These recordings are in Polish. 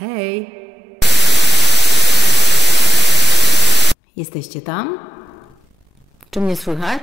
Hej! Jesteście tam? Czy mnie słychać?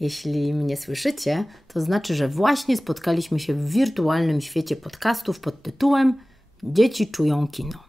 Jeśli mnie słyszycie, to znaczy, że właśnie spotkaliśmy się w wirtualnym świecie podcastów pod tytułem Dzieci czują kino.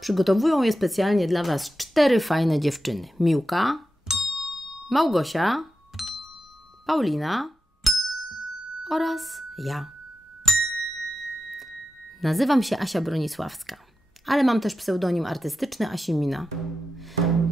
Przygotowują je specjalnie dla Was cztery fajne dziewczyny: Miłka, Małgosia, Paulina oraz ja. Nazywam się Asia Bronisławska, ale mam też pseudonim artystyczny Asimina.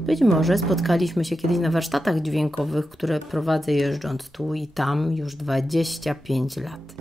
Być może spotkaliśmy się kiedyś na warsztatach dźwiękowych, które prowadzę jeżdżąc tu i tam już 25 lat.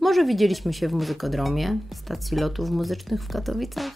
Może widzieliśmy się w muzykodromie, stacji lotów muzycznych w Katowicach,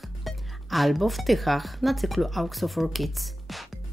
albo w Tychach na cyklu AUXO for Kids.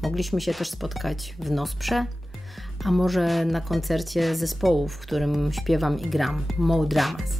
Mogliśmy się też spotkać w Nosprze, a może na koncercie zespołu, w którym śpiewam i gram, Mo Dramas.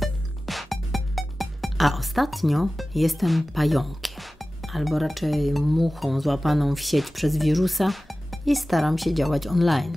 A ostatnio jestem pająkiem, albo raczej muchą złapaną w sieć przez wirusa i staram się działać online.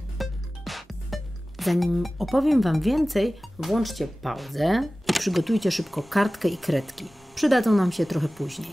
Zanim opowiem Wam więcej, włączcie pauzę i przygotujcie szybko kartkę i kredki. Przydadzą nam się trochę później.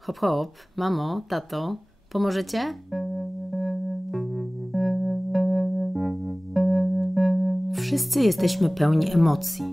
Hop, hop, mamo, tato, pomożecie? Wszyscy jesteśmy pełni emocji.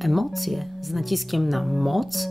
Emocje z naciskiem na moc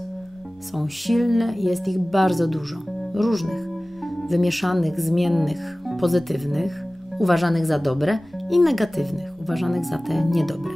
są silne i jest ich bardzo dużo, różnych, wymieszanych, zmiennych, pozytywnych, uważanych za dobre i negatywnych, uważanych za te niedobre.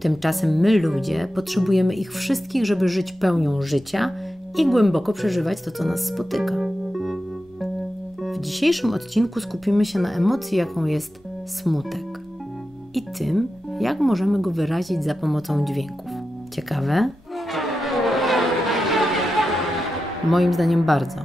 Tymczasem my, ludzie, potrzebujemy ich wszystkich, żeby żyć pełnią życia i głęboko przeżywać to, co nas spotyka. W dzisiejszym odcinku skupimy się na emocji, jaką jest smutek i tym, jak możemy go wyrazić za pomocą dźwięków. Ciekawe? Moim zdaniem bardzo.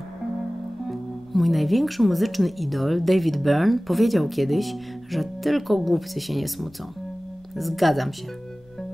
Mój największy muzyczny idol, David Byrne, powiedział kiedyś, że tylko głupcy się nie smucą. Zgadzam się,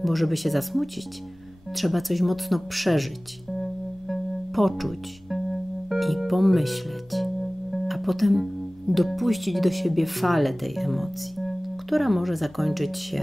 bo żeby się zasmucić, trzeba coś mocno przeżyć, poczuć i pomyśleć, a potem dopuścić do siebie falę tej emocji która może zakończyć się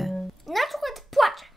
Na przykład płaczem.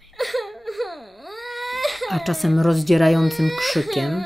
a czasem rozdzierającym krzykiem,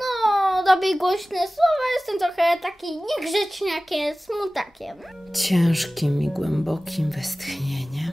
No, robię głośne słowa, jestem trochę taki niegrzeczniakiem, smutakiem. ciężkim i głębokim westchnieniem,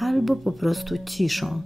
albo po prostu ciszą,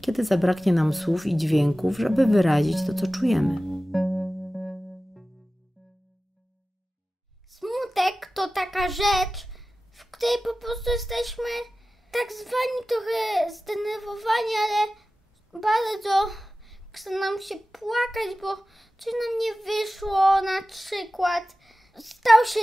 kiedy zabraknie nam słów i dźwięków, żeby wyrazić to, co czujemy. Rzecz, w której po prostu jesteśmy tak zwani trochę zdenerwowani, ale bardzo chce nam się płakać, bo coś nam nie wyszło, na przykład stał się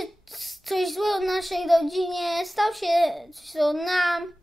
coś złego naszej rodzinie, stał się coś złego nam.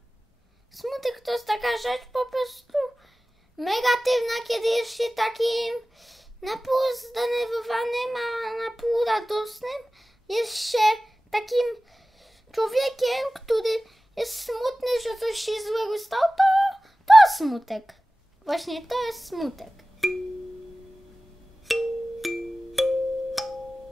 Smutek to jest taka rzecz po prostu negatywna, kiedy jest się takim na pół zdenerwowanym, a na pół radosnym. Jest się takim człowiekiem, który jest smutny, że coś się złego stało, to, to smutek. Właśnie to jest smutek.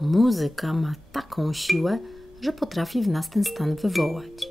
Muzyka ma taką siłę, że potrafi w nas ten stan wywołać.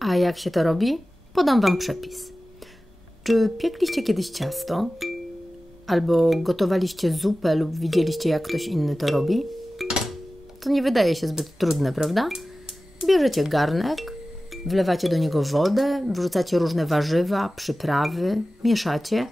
A jak się to robi? Podam Wam przepis. Czy piekliście kiedyś ciasto? Albo gotowaliście zupę lub widzieliście, jak ktoś inny to robi? To nie wydaje się zbyt trudne, prawda? Bierzecie garnek, wlewacie do niego wodę, wrzucacie różne warzywa, przyprawy, mieszacie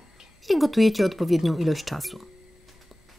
i gotujecie odpowiednią ilość czasu.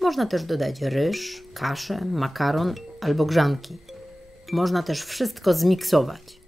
Można też dodać ryż, kaszę, makaron albo grzanki. Można też wszystko zmiksować.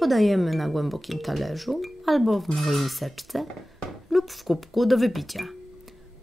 Podajemy na głębokim talerzu albo w małej miseczce lub w kubku do wypicia.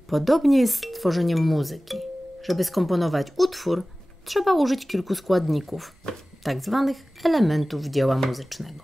Podobnie jest z tworzeniem muzyki. Żeby skomponować utwór, trzeba użyć kilku składników, tak zwanych elementów dzieła muzycznego.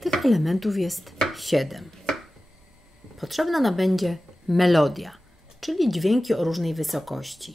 Tych elementów jest siedem. Potrzebna nam będzie melodia, czyli dźwięki o różnej wysokości.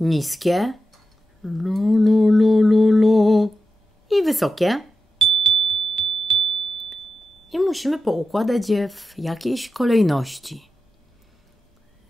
Niskie, lu, lu, lu, lu, i wysokie. I musimy poukładać je w jakiejś kolejności.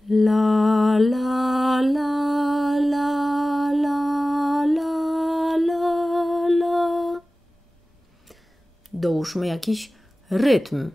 La, la, la, dołóżmy jakiś rytm.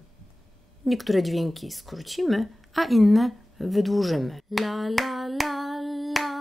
Niektóre dźwięki skrócimy, a inne wydłużymy. La la la la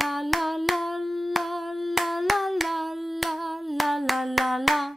la la la la la la la la la la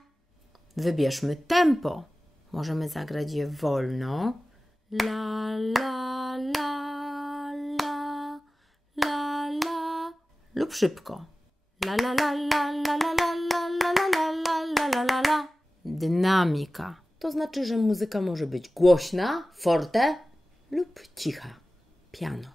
Wybierzmy tempo. Możemy zagrać je wolno. La la la la la la lub szybko. La la la la la la la la la la la la la Dynamika. To znaczy, że muzyka może być głośna, forte lub cicha. Piano.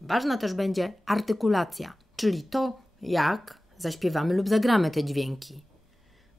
Ważna też będzie artykulacja, czyli to, jak zaśpiewamy lub zagramy te dźwięki.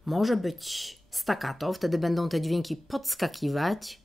Może być staccato, wtedy będą te dźwięki podskakiwać.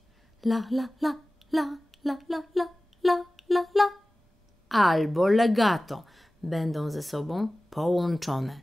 La la la la la la la la la la. Albo legato będą ze sobą połączone.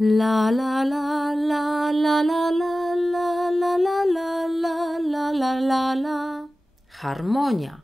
La la la la la la la la la la la la la la la Harmonia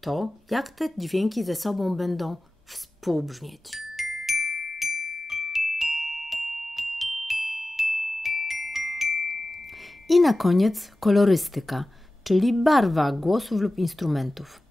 to jak te dźwięki ze sobą będą współbrzmieć. I na koniec kolorystyka, czyli barwa głosów lub instrumentów.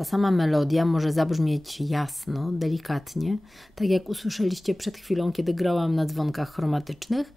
Ta sama melodia może zabrzmieć jasno, delikatnie, tak jak usłyszeliście przed chwilą, kiedy grałam na dzwonkach chromatycznych,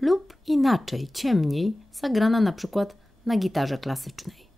lub inaczej, ciemniej, zagrana na przykład na gitarze klasycznej.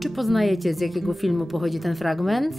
Czy poznajecie, z jakiego filmu pochodzi ten fragment?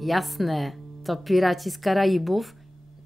Jasne, to Piraci z Karaibów.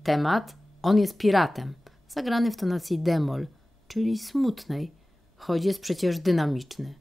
Temat: on jest piratem. Zagrany w tonacji demol, czyli smutnej, choć jest przecież dynamiczny.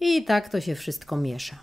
I tak to się wszystko miesza.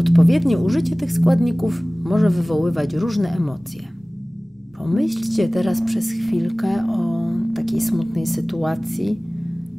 Odpowiednie użycie tych składników może wywoływać różne emocje. Pomyślcie teraz przez chwilkę o takiej smutnej sytuacji,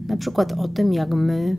na przykład o tym, jak my,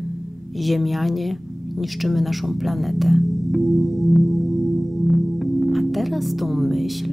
Ziemianie, niszczymy naszą planetę. A teraz tą myśl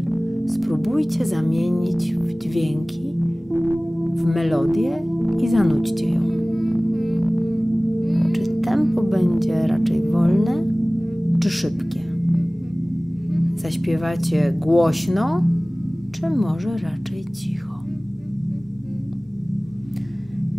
spróbujcie zamienić w dźwięki, w melodię i zanudźcie ją tempo będzie raczej wolne czy szybkie? Zaśpiewacie głośno, czy może raczej cicho?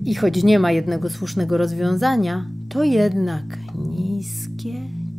I choć nie ma jednego słusznego rozwiązania, to jednak niskie,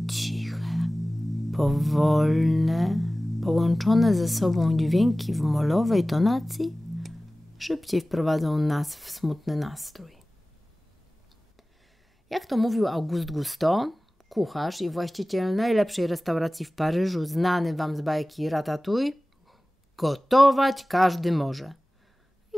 ciche, powolne, połączone ze sobą dźwięki w molowej tonacji szybciej wprowadzą nas w smutny nastrój. Jak to mówił Auguste Gusto, kucharz i właściciel najlepszej restauracji w Paryżu, znany Wam z bajki Ratatouille, gotować każdy może.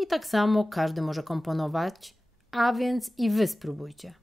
I tak samo każdy może komponować, a więc i Wy spróbujcie.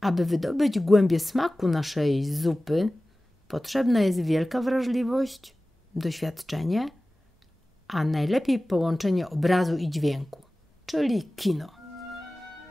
Aby wydobyć głębie smaku naszej zupy, potrzebna jest wielka wrażliwość, doświadczenie, a najlepiej połączenie obrazu i dźwięku, czyli kino.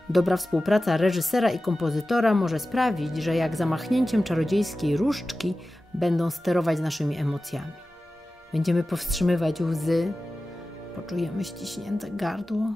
Dobra współpraca reżysera i kompozytora może sprawić, że jak zamachnięciem czarodziejskiej różdżki będą sterować naszymi emocjami. Będziemy powstrzymywać łzy, poczujemy ściśnięte gardło,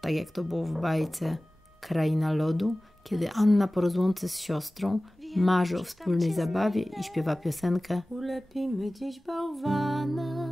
tak jak to było w bajce Kraina Lodu, kiedy Anna po rozłące z siostrą marzy o wspólnej zabawie i śpiewa piosenkę Ulepimy dziś bałwana,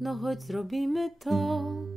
no choć zrobimy to.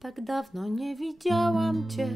Tak dawno nie widziałam cię.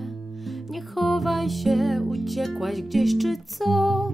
Nie chowaj się, uciekłaś gdzieś czy co?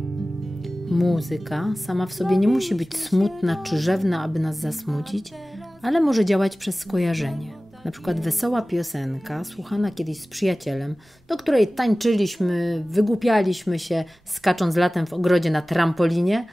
Muzyka sama w sobie nie musi być smutna czy rzewna, aby nas zasmucić, ale może działać przez skojarzenie. Na przykład wesoła piosenka, słuchana kiedyś z przyjacielem, do której tańczyliśmy, wygłupialiśmy się, skacząc latem w ogrodzie na trampolinie,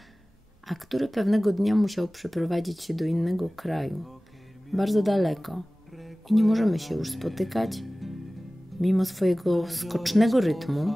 a który pewnego dnia musiał przeprowadzić się do innego kraju, bardzo daleko i nie możemy się już spotykać, mimo swojego skocznego rytmu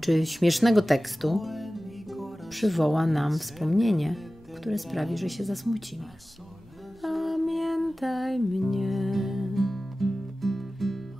czy śmiesznego tekstu, przywoła nam wspomnienie, które sprawi, że się zasmucimy. Pamiętaj mnie,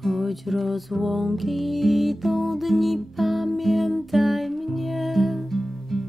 choć rozłąki to dni, pamiętaj mnie.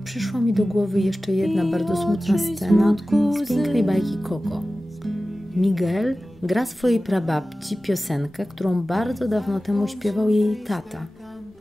Przyszła mi do głowy jeszcze jedna bardzo smutna scena z pięknej bajki Koko. Miguel gra swojej prababci piosenkę, którą bardzo dawno temu śpiewał jej tata.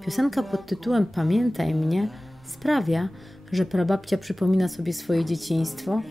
Piosenka pod tytułem Pamiętaj mnie sprawia, że prababcia przypomina sobie swoje dzieciństwo,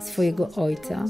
swojego ojca,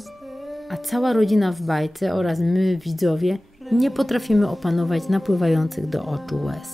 a cała rodzina w bajce oraz my, widzowie, nie potrafimy opanować napływających do oczu łez.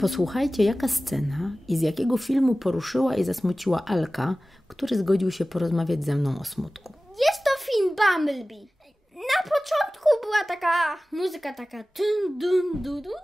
Posłuchajcie, jaka scena i z jakiego filmu poruszyła i zasmuciła Alka, który zgodził się porozmawiać ze mną o smutku. Jest to film Bumblebee. Na początku była taka muzyka taka dun dun dun dun,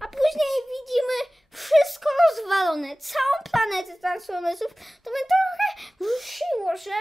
a później widzimy wszystko rozwalone, całą planetę Transformersów. To mnie trochę ruszyło, że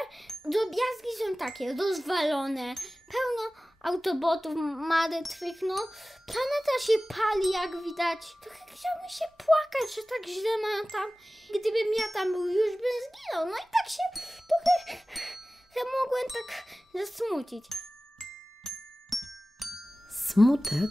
drobiazgi są takie rozwalone, pełno autobotów martwych, no planeta się pali jak widać. Trochę chciałbym się płakać, że tak źle mam tam. Gdybym ja tam był, już bym zginął. No i tak się trochę, trochę mogłem tak zasmucić. Smutek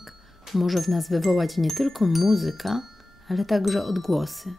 może w nas wywołać nie tylko muzyka, ale także odgłosy.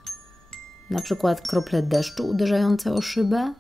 Na przykład krople deszczu uderzające o szybę,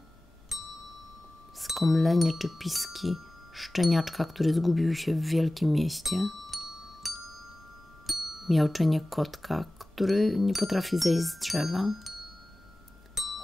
skomlenie czy piski szczeniaczka, który zgubił się w wielkim mieście, miauczenie kotka, który nie potrafi zejść z drzewa,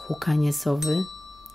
hukanie sowy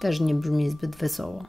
też nie brzmi zbyt wesoło.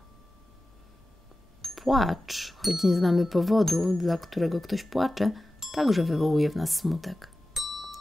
Płacz, choć nie znamy powodu, dla którego ktoś płacze, także wywołuje w nas smutek.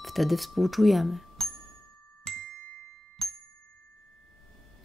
Wtedy współczujemy.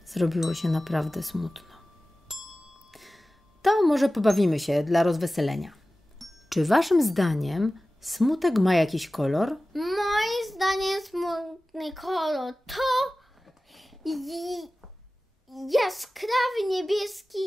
Zrobiło się naprawdę smutno. To może pobawimy się dla rozweselenia. Czy waszym zdaniem smutek ma jakiś kolor? Moim zdaniem smutny kolor to jaskrawy niebieski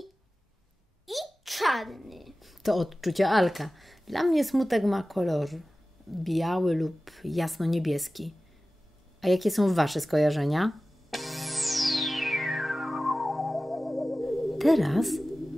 i czarny. To odczucia Alka. Dla mnie smutek ma kolor biały lub jasno-niebieski. A jakie są wasze skojarzenia? Teraz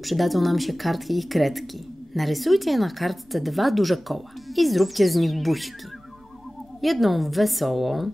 przydadzą nam się kartki i kredki. Narysujcie na kartce dwa duże koła i zróbcie z nich buźki. Jedną wesołą,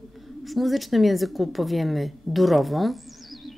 w muzycznym języku powiemy durową,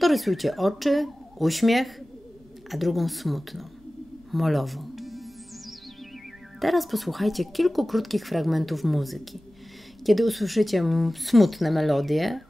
dorysujcie oczy, uśmiech, a drugą smutną, molową. Teraz posłuchajcie kilku krótkich fragmentów muzyki. Kiedy usłyszycie smutne melodie,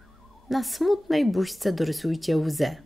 na smutnej buźce dorysujcie łzę.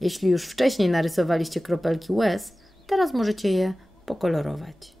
Jeśli już wcześniej narysowaliście kropelki łez, teraz możecie je pokolorować.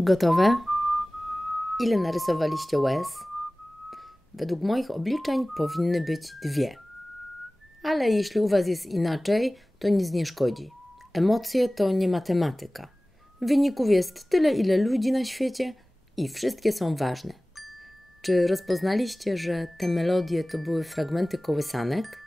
Gotowe? Ile narysowaliście łez? Według moich obliczeń powinny być dwie. Ale jeśli u Was jest inaczej, to nic nie szkodzi. Emocje to nie matematyka. Wyników jest tyle, ile ludzi na świecie i wszystkie są ważne. Czy rozpoznaliście, że te melodie to były fragmenty kołysanek?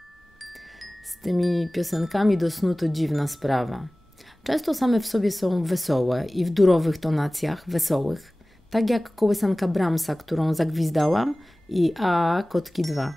Z tymi piosenkami do snu to dziwna sprawa. Często same w sobie są wesołe i w durowych tonacjach wesołych, tak jak kołysanka Brahmsa, którą zagwizdałam i A Kotki 2.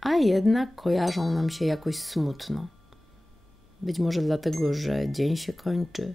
A jednak kojarzą nam się jakoś smutno. Być może dlatego, że dzień się kończy,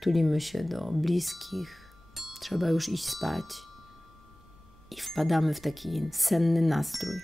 tulimy się do bliskich, trzeba już iść spać i wpadamy w taki senny nastrój.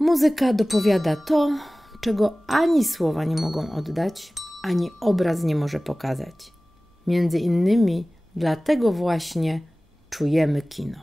Muzyka dopowiada to, czego ani słowa nie mogą oddać, ani obraz nie może pokazać. Między innymi dlatego właśnie czujemy kino.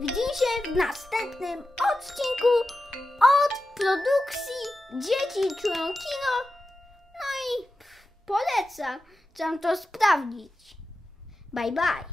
Widzimy się w następnym odcinku od produkcji Dzieci czują kino. No i polecam, trzeba to sprawdzić. Bye bye.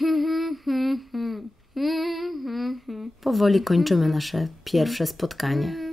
Powoli kończymy nasze pierwsze spotkanie.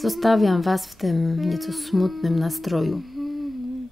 Zostawiam Was w tym nieco smutnym nastroju.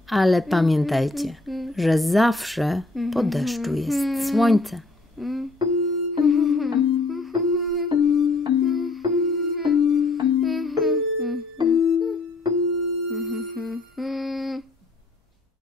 Ale pamiętajcie, że zawsze po deszczu jest słońce.